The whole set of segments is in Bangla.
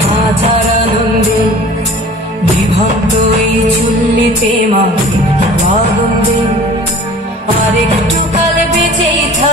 ভাষার আনন্দে বিভক্ত এই চুল্লিতে মা আনন্দে আরেকটু কাল বেঁচেই থাক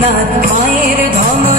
জগন্নাথ মায়ের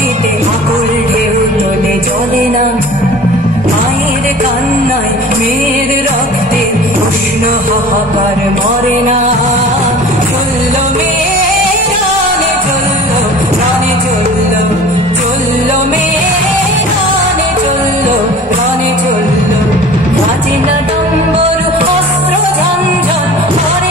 দিতে আকুল ঢেউ তোলে জলে না মায়ের কান্নায় মেয়ের রক্তে উষ্ণ হাহাকার মরে না।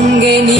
送给你。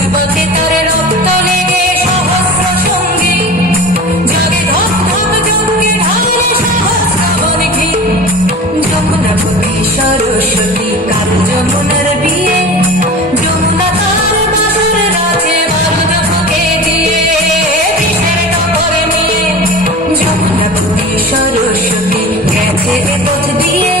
Give it all to the end.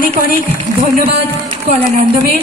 অনেক অনেক ধন্যবাদ কলানন্দবের